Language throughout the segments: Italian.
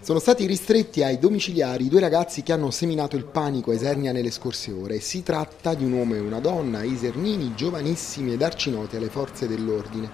Sono stati ristretti ai domiciliari due ragazzi che hanno seminato il panico a Isernia nelle scorse ore. Si tratta di un uomo e una donna, isernini, giovanissimi ed arcinoti alle forze dell'ordine.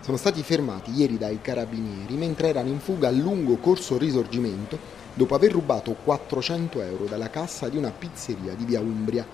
Sono stati fermati ieri dai carabinieri mentre erano in fuga a lungo corso Risorgimento dopo aver rubato 400 euro dalla cassa di una pizzeria di via Umbria.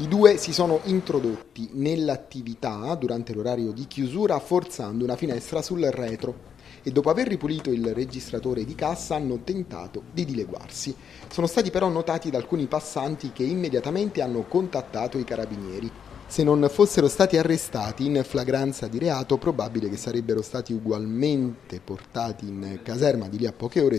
I due si sono introdotti nell'attività durante l'orario di chiusura forzando una finestra sul retro e dopo aver ripulito il registratore di cassa hanno tentato di dileguarsi. Sono stati però notati da alcuni passanti che immediatamente hanno contattato i carabinieri. Se non fossero stati arrestati in flagranza di reato, probabile che sarebbero stati ugualmente portati in caserma di lì a poche ore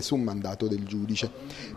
su mandato del giudice,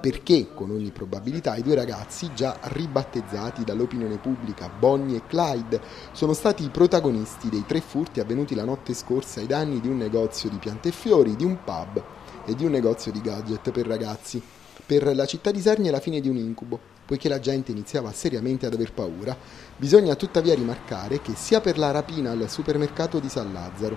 perché con ogni probabilità i due ragazzi, già ribattezzati dall'opinione pubblica Bonnie e Clyde, sono stati i protagonisti dei tre furti avvenuti la notte scorsa ai danni di un negozio di piante e fiori, di un pub e di un negozio di gadget per ragazzi. Per la città di Serni è la fine di un incubo, poiché la gente iniziava seriamente ad aver paura. Bisogna tuttavia rimarcare che sia per la rapina al supermercato di San Lazzaro,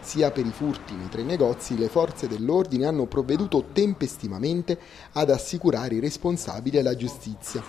sia per i furti nei tre negozi, le forze dell'ordine hanno provveduto tempestivamente ad assicurare i responsabili alla giustizia.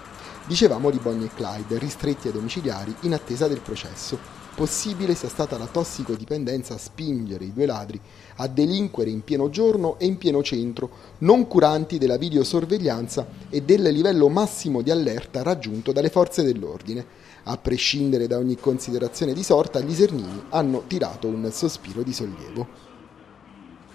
Dicevamo di Bonnie e Clyde, ristretti ai domiciliari in attesa del processo possibile sia stata la tossicodipendenza a spingere i due ladri a delinquere in pieno giorno e in pieno centro, non curanti della videosorveglianza e del livello massimo di allerta raggiunto dalle forze dell'ordine. A prescindere da ogni considerazione di sorta, gli Isernini hanno tirato un sospiro di sollievo.